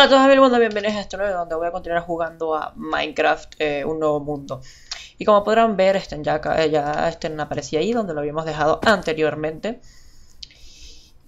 Hola a todos amigos, bienvenidos a este nuevo donde voy a continuar jugando a Minecraft, eh, un nuevo mundo. Y como podrán ver, este, ya, eh, ya este, aparecía ahí donde lo habíamos dejado anteriormente.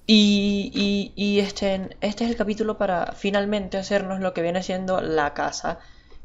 Y, y, este, este es el capítulo para finalmente hacernos lo que viene siendo la casa.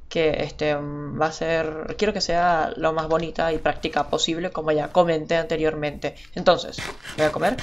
Que este, va a ser, quiero que sea lo más bonita y práctica posible, como ya comenté anteriormente. Entonces, voy a comer.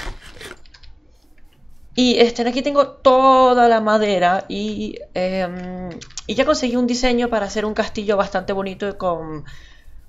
Y este, aquí tengo toda la madera y, em, y ya conseguí un diseño para hacer un castillo bastante bonito con,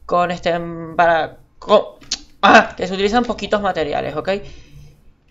con este, em, para, ah, que se utilizan poquitos materiales, ¿ok?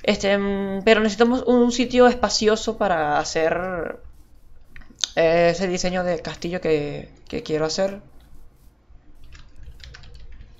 Este, em, pero necesitamos un sitio espacioso para hacer eh, ese diseño de castillo que, que quiero hacer.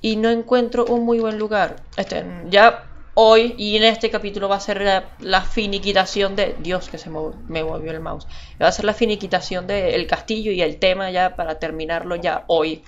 Y no encuentro un muy buen lugar. Este, ya hoy y en este capítulo va a ser la, finiquitación de... Dios, que se me movió el mouse. Va a ser la finiquitación del castillo y el tema ya para terminarlo ya hoy.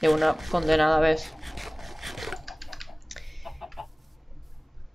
De una condenada vez.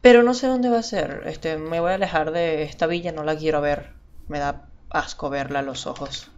Pero no sé dónde va a ser. Este, me voy a alejar de esta villa, no la quiero ver. Me da asco verla a los ojos.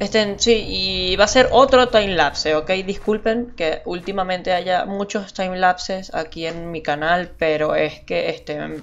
Este, sí, y va a ser otro timelapse, ¿ok? Disculpen que últimamente haya muchos timelapses aquí en mi canal, pero es que este,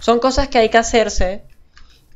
son cosas que hay que hacerse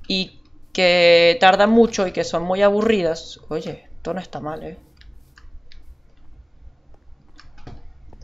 y que tardan mucho y que son muy aburridas. Oye, esto no está mal, ¿eh?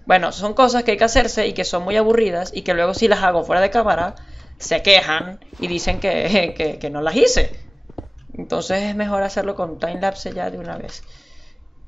Bueno, son cosas que hay que hacerse y que son muy aburridas y que luego si las hago fuera de cámara se quejan y dicen que, que no las hice. Entonces es mejor hacerlo con timelapse ya de una vez.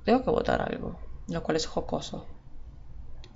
Tengo que botar algo, lo cual es jocoso.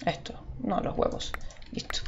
Esto, no, los huevos. Listo.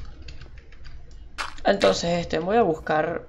Entonces, este, voy a buscar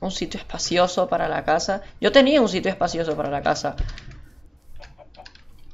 un sitio espacioso para la casa. Yo tenía un sitio espacioso para la casa.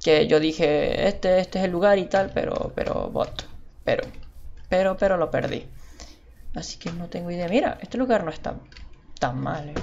Que yo dije, este, este es el lugar y tal, pero, pero, bot. Pero, pero, pero lo perdí. Así que no tengo idea. Mira, este lugar no está tan mal, eh.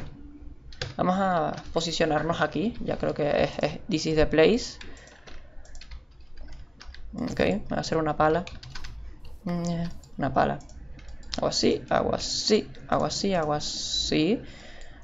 Vamos a posicionarnos aquí. Ya creo que es, this is the place. Ok, voy a hacer una pala. Mm, una pala. Hago así, hago así, hago así, hago así.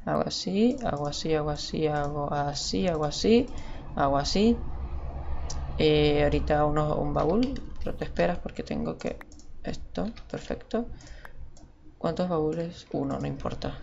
Hago así, hago así, hago así, hago así, hago así, hago así. Eh, ahorita uno, un baúl, pero te esperas porque tengo que... Esto, perfecto. ¿Cuántos baúles? Uno, no importa.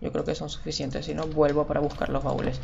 Yo creo que son suficientes, si no vuelvo para buscar los baúles.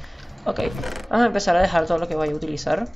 Ok, vamos a empezar a dejar todo lo que vaya a utilizar.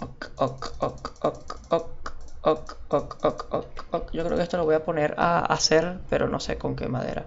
Ok, ok, ok, ok, ok, ok, ok, ok, ok. Yo creo que esto lo voy a poner a hacer, pero no sé con qué madera.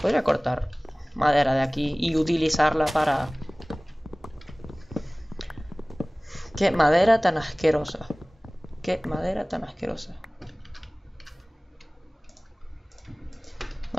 Podría cortar madera de aquí y utilizarla para... Qué madera tan asquerosa. Qué madera tan asquerosa.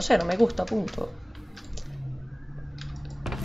No sé, no me gusta, punto.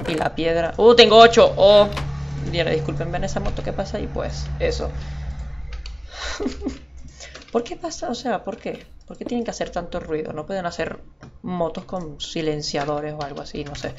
Y la piedra... ¡Uh, tengo 8! ¡Oh! disculpen, ven esa moto que pasa y pues eso. ¿Por qué pasa? O sea, ¿por qué? ¿Por qué tienen que hacer tanto ruido? No pueden hacer motos con silenciadores o algo así, no sé.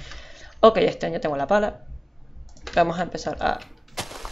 Ok, este año tengo la pala. Vamos a empezar a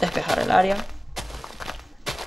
despejar el área.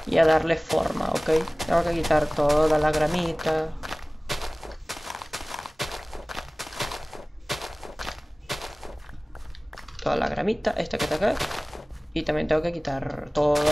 Y a darle forma, ¿ok? Tengo que quitar toda la gramita, la gramita, esta que está acá. Y también tengo que quitar toda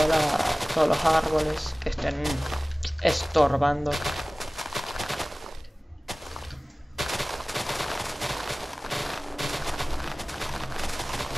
todos los árboles que estén estorbando.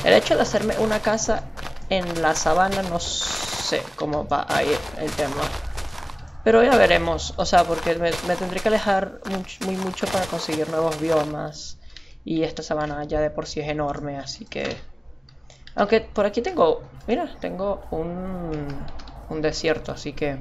El hecho de hacerme una casa en la sabana no sé cómo va a ir el tema. Pero ya veremos, o sea, porque me, tendré que alejar muy mucho para conseguir nuevos biomas. Y esta sabana ya de por sí es enorme, así que aunque por aquí tengo... Mira, tengo un, un desierto, así que...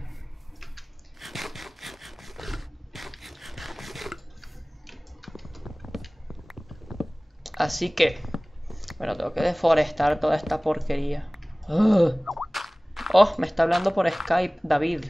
Así que... Bueno, tengo que deforestar toda esta porquería. Oh, me está hablando por Skype David.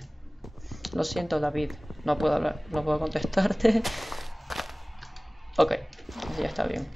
Lo siento, David. No puedo hablar, no puedo contestarte. Ok, ya está bien.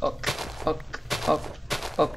Ok, ok, ok,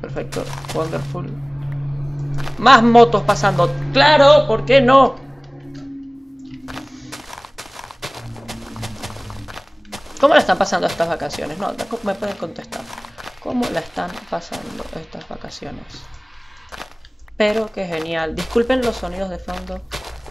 perfecto. Wonderful. Más motos pasando. ¡Claro! ¿Por qué no? ¿Cómo la están pasando estas vacaciones? No, me pueden contestar. ¿Cómo la están pasando estas vacaciones? Pero qué genial. Disculpen los sonidos de fondo.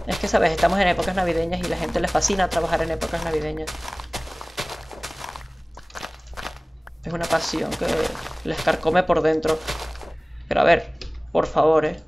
Es que, ¿sabes? Estamos en épocas navideñas y la gente le fascina trabajar en épocas navideñas. Es una pasión que les carcome por dentro. Pero a ver, por favor, ¿eh?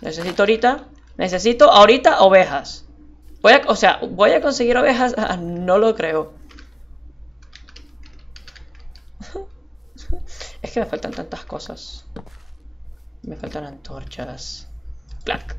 Necesito ahorita, necesito ahorita ovejas. Voy a, o sea, voy a conseguir ovejas, ah, no lo creo. Es que me faltan tantas cosas. Me faltan antorchas. Clac.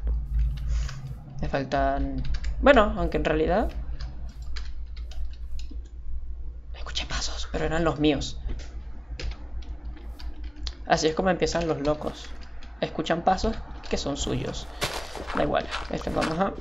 Me faltan... Bueno, aunque en realidad... Escuché pasos, pero eran los míos. Así es como empiezan los locos. Escuchan pasos que son suyos. Da igual. Este vamos a...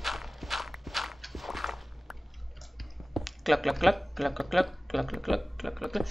Clac, clac, clac, clac, clac, clac, clac, clac, clac, clac,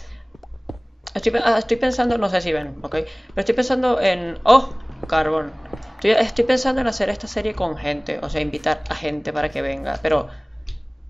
ah, estoy pensando, no sé si ven, ok. Pero estoy pensando en... ¡Oh! Carbón. Estoy, estoy pensando en hacer esta serie con gente. O sea, invitar a gente para que venga. Pero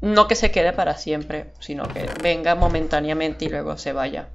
no que se quede para siempre, sino que venga momentáneamente y luego se vaya.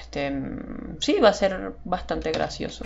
Este, mm, sí, va a ser bastante gracioso.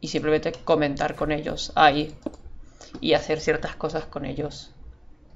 Y simplemente comentar con ellos ahí. Y hacer ciertas cosas con ellos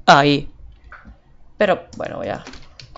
ahí. Pero bueno, voy a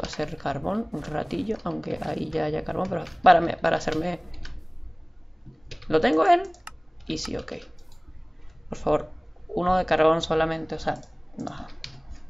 hacer carbón un ratillo, aunque ahí ya haya carbón, pero para, para hacerme... Lo tengo en... Y sí, ok. Por favor, uno de carbón solamente, o sea... No.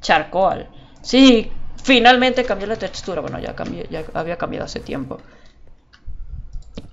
Charcoal. Sí, finalmente cambió la textura. Bueno, ya, cambié, ya había cambiado hace tiempo.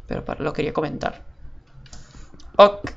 Pero para, lo quería comentar. Ok.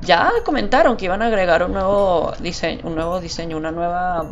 Ya comentaron que iban a agregar un nuevo diseño, un nuevo diseño, una nueva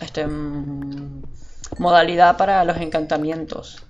este, mm, modalidad para los encantamientos.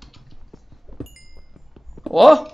¡Oh!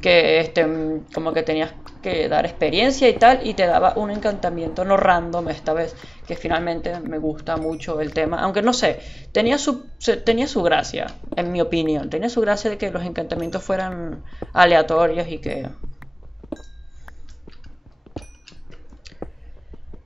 Que este, mm, como que tenías que dar experiencia y tal, y te daba un encantamiento no random esta vez, que finalmente me gusta mucho el tema, aunque no sé, tenía su, tenía su gracia, en mi opinión, tenía su gracia de que los encantamientos fueran aleatorios y que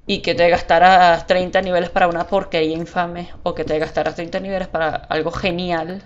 y que te gastaras 30 niveles para una porquería infame o que te gastaras 30 niveles para algo genial.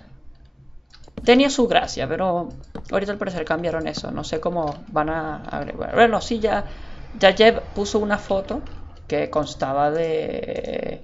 Tenía su gracia, pero ahorita al parecer cambiaron eso. No sé cómo van a agregar. Bueno, sí, ya, ya Jeb puso una foto que constaba de,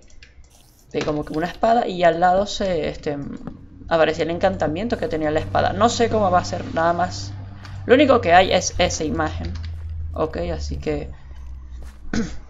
de como que una espada y al lado se este, aparecía el encantamiento que tenía la espada. No sé cómo va a ser, nada más. Lo único que hay es esa imagen. Ok, así que...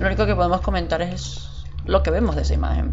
Lo único que podemos comentar es lo que vemos de esa imagen.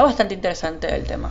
Está bastante interesante el tema.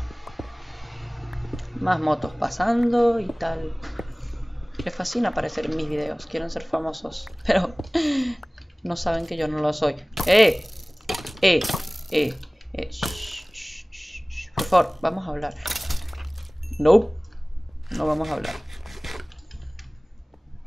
Más motos pasando y tal. Les fascina aparecer en mis videos. Quieren ser famosos. Pero no saben que yo no lo soy. ¡Eh! ¡Eh! ¡Eh! eh. Por favor, vamos a hablar. No. No vamos a hablar.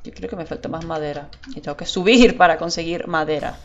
Yo creo que me falta más madera. Y tengo que subir para conseguir madera.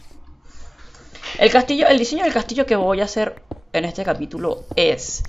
El castillo, el diseño del castillo que voy a hacer en este capítulo es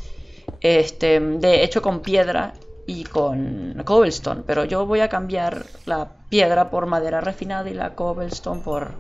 este, de hecho con piedra y con cobblestone. Pero yo voy a cambiar la piedra por madera refinada y la cobblestone por,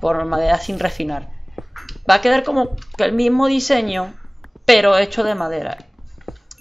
por madera sin refinar. Va a quedar como el mismo diseño, pero hecho de madera.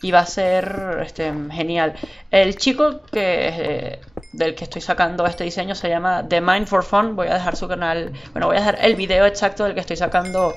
Y va a ser este, genial. El chico que eh, del que estoy sacando este diseño se llama The Mind for Fun. Voy a dejar su canal, bueno, voy a dejar el video exacto del que estoy sacando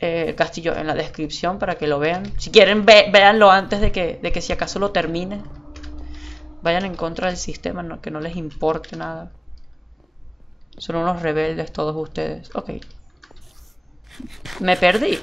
eh, el castillo en la descripción para que lo vean. Si quieren, véanlo antes de que, de que si acaso lo termine. Vayan en contra del sistema, que no les importe nada. Son unos rebeldes todos ustedes. Ok. Me perdí.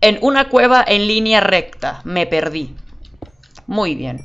En una cueva en línea recta. Me perdí. Muy bien.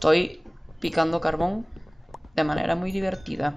Estoy picando carbón de manera muy divertida.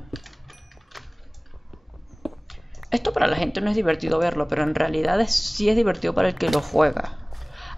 Esto para la gente no es divertido verlo, pero en realidad sí es divertido para el que lo juega.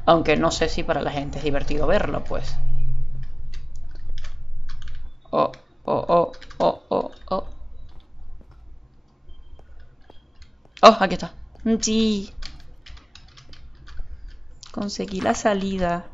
Aunque no sé si para la gente es divertido verlo, pues. Oh, oh, oh, oh, oh, oh. Oh, aquí está. Sí. Conseguí la salida.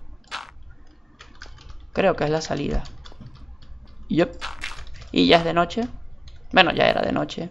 Creo que es la salida. Yep. Y ya es de noche. Bueno, ya era de noche.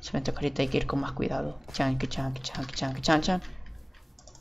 Solamente que ahorita hay que ir con más cuidado. Chan, chan, chan, chan, chan, chan.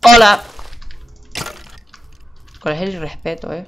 ¡Hola! ¿Cuál es el respeto, eh?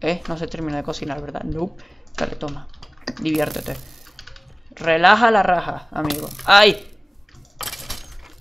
Eh, no se termina de cocinar, ¿verdad? Nope. Dale, toma. Diviértete. Relaja la raja, amigo. ¡Ay!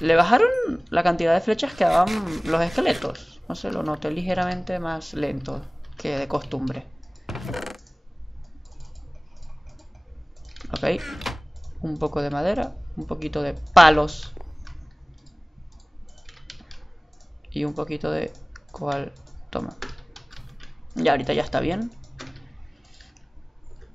Le bajaron la cantidad de flechas que daban los esqueletos. No sé, lo noté ligeramente más lento que de costumbre. Ok. Un poco de madera. Un poquito de palos. Y un poquito de... ¿Cuál? Toma. Ya, ahorita ya está bien.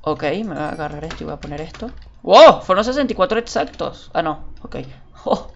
Ok, me voy a agarrar esto y voy a poner esto. ¡Wow! Fueron 64 exactos. Ah, no. Ok. Oh.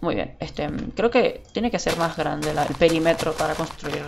Muy bien. Este, creo que tiene que ser más grande el perímetro para construir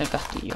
el castillo.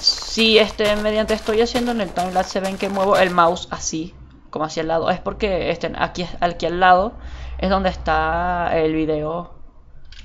Si este, mediante estoy haciendo en el timelapse se ven que muevo el mouse así, como hacia el lado, es porque este, aquí, aquí al lado es donde está el video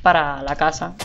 para la casa.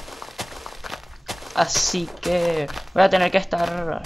Así que voy a tener que estar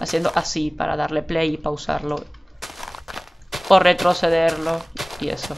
haciendo así para darle play y pausarlo. O retrocederlo y eso.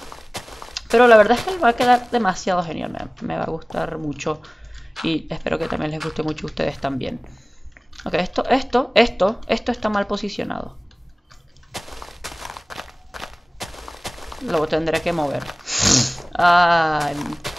Pero la verdad es que va a quedar demasiado genial. Me, va a gustar mucho. Y espero que también les guste mucho a ustedes también. Ok, esto, esto, esto, esto está mal posicionado. Lo tendré que mover.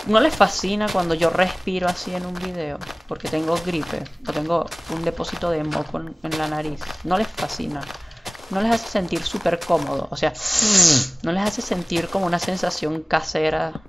¿No les fascina cuando yo respiro así en un video? Porque tengo gripe. O tengo un depósito de moco en la nariz. ¿No les fascina? No les hace sentir súper cómodo. O sea, mm. no les hace sentir como una sensación casera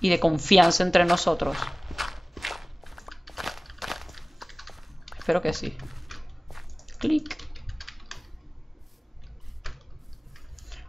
y de confianza entre nosotros. Espero que sí. Clic.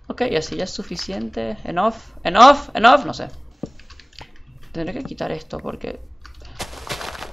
Ok, así ya es suficiente. Enough, enough, enough, no sé. Tendré que quitar esto porque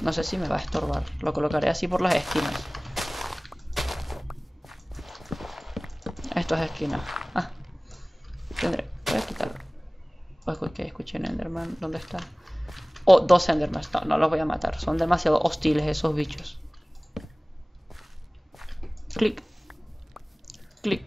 no sé si me va a estorbar. Lo colocaré así por las esquinas. Esto es esquina. Ah. Tendré. Voy a quitarlo. Ok, escuché en Enderman. ¿Dónde está? Oh, dos Enderman. No, no los voy a matar. Son demasiado hostiles esos bichos. Clic. Clic.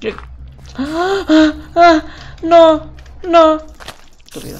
Clic. ¡Ah! ¡Ah! ¡No! ¡No! Estúpido.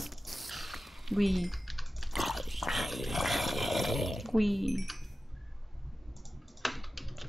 Uy. Uy.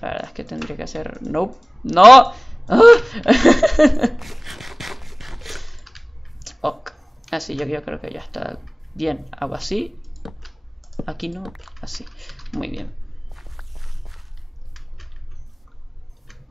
La verdad es que tendría que hacer... Nope. ¡No! ok. Así, yo, yo creo que ya está bien. Hago así. Aquí no. Así. Muy bien.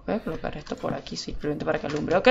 Voy a colocar esto por aquí simplemente para que alumbre. Ok.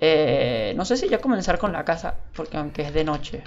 Eh, no sé si ya comenzar con la casa. Porque aunque es de noche.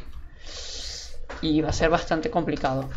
Y va a ser bastante complicado.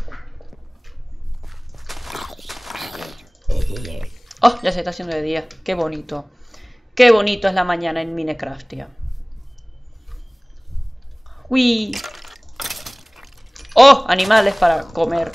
Oh, ya se está haciendo de día. Qué bonito. Qué bonito es la mañana en Minecraftia. Uy. Oh, animales para comer.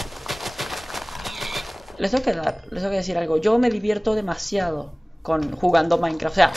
Les tengo que dar, les tengo que decir algo. Yo me divierto demasiado con jugando Minecraft. O sea,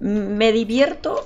me divierto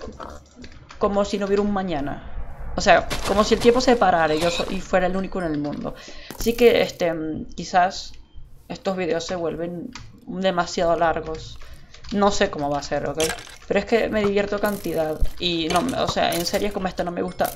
como si no hubiera un mañana. O sea, como si el tiempo se parara y yo y fuera el único en el mundo. Así que, este, quizás estos videos se vuelven demasiado largos. No sé cómo va a ser, ¿ok? Pero es que me divierto cantidad. Y no, o sea, en series como esta no me gusta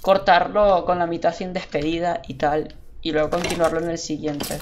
cortarlo con la mitad sin despedida y tal. Y luego continuarlo en el siguiente.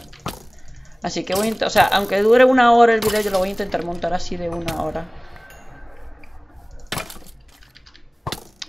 Así que voy a o sea, aunque dure una hora el video, yo lo voy a intentar montar así de una hora.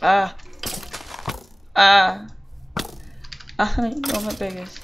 Ah. Ah. Ay, no me pegues.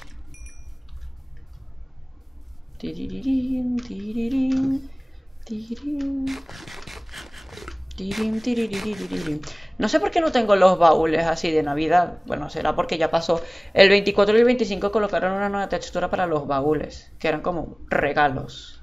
No sé por qué no tengo los baúles así de Navidad. Bueno, será porque ya pasó. El 24 y el 25 colocaron una nueva textura para los baúles, que eran como regalos.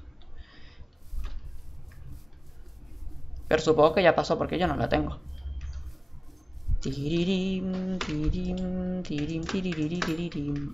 Pero supongo que ya pasó porque yo no la tengo.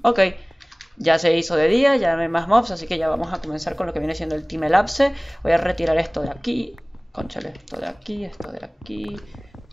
Ok, ya se hizo de día, ya no hay más mobs, así que ya vamos a comenzar con lo que viene siendo el Team Elapse. Voy a retirar esto de aquí, conchale, esto de aquí, esto de aquí,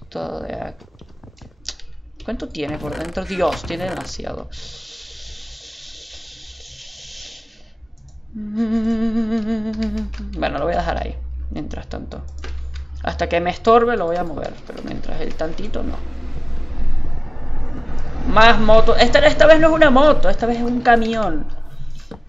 todo de aquí. ¿Cuánto tiene por dentro? Dios, tiene demasiado. Bueno, lo voy a dejar ahí, mientras tanto. Hasta que me estorbe lo voy a mover, pero mientras el tantito no. Más moto. Esta, esta vez no es una moto, esta vez es un camión.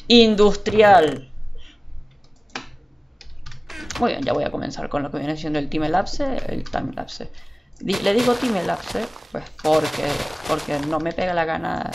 Industrial. Muy bien, ya voy a comenzar con lo que viene siendo el time lapse, el time lapse. Le digo time lapse, pues porque, porque no me pega la gana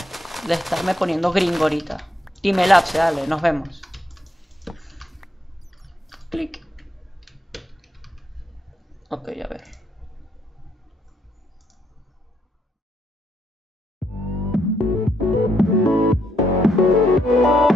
de estarme poniendo gringo ahorita. Time dale, nos vemos. Clic. Ok, a ver. Música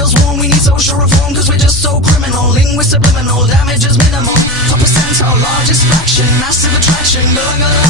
warm, we need social reform Cause we're just so criminal, linguist subliminal, damage is minimal. Top percentile, largest fraction, massive attraction, going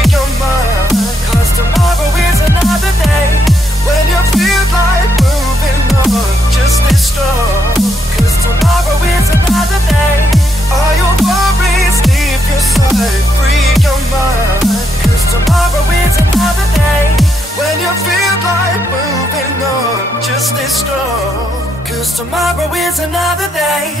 strong Cause tomorrow is another day.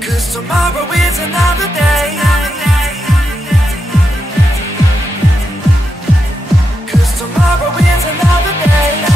Cause tomorrow is another day. Cause tomorrow is another day.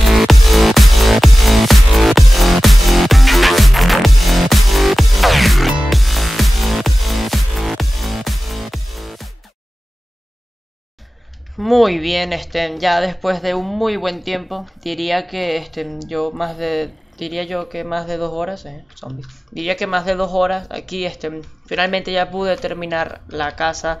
Este, ya después de un muy buen tiempo, diría que este, yo más de, diría yo que más de dos horas, eh, zombies, diría que más de dos horas aquí, este, finalmente ya pude terminar la casa,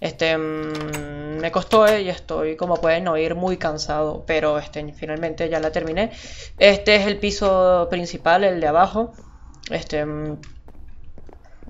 este, mm, me costó eh, y estoy, como pueden oír, muy cansado, pero este, finalmente ya la terminé. Este es el piso principal, el de abajo, este, mm,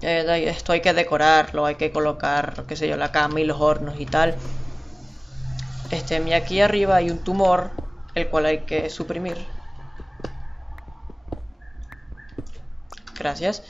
eh, esto hay que decorarlo, hay que colocar, qué sé yo, la cama y los hornos y tal. Este, y aquí arriba hay un tumor, el cual hay que suprimir. Gracias.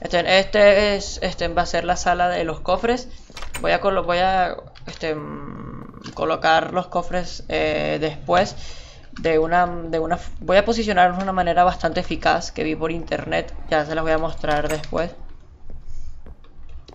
Este, este es, este va a ser la sala de los cofres. Voy a, voy a este, mm, colocar los cofres eh, después de una, de una, voy a posicionarlos de una manera bastante eficaz que vi por internet. Ya se las voy a mostrar después.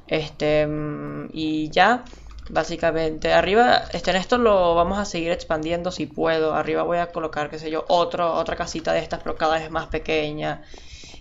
Este, mm, y ya, básicamente, arriba, este, en esto lo vamos a seguir expandiendo si puedo. Arriba voy a colocar, qué sé yo, otro, otra casita de estas, pero cada vez más pequeña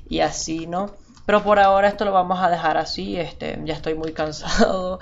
y así, ¿no? Pero por ahora esto lo vamos a dejar así, este, ya estoy muy cansado.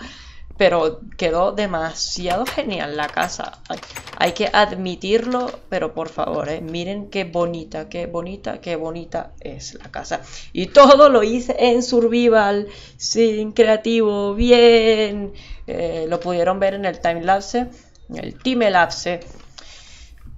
Pero quedó demasiado genial la casa. Hay, hay que admitirlo, pero por favor, eh, miren qué bonita, qué bonita, qué bonita es la casa. Y todo lo hice en survival, sin creativo, bien. Eh, lo pudieron ver en el timelapse, en el timelapse.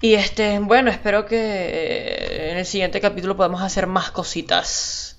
Y este, bueno, espero que eh, en el siguiente capítulo podamos hacer más cositas.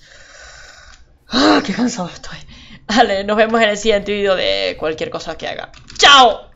¡Ah, qué cansado estoy! Vale, nos vemos en el siguiente vídeo de cualquier cosa que haga. ¡Chao!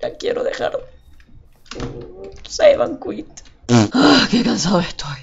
Ya quiero dejar. Save and quit. ¡Ah, qué cansado estoy!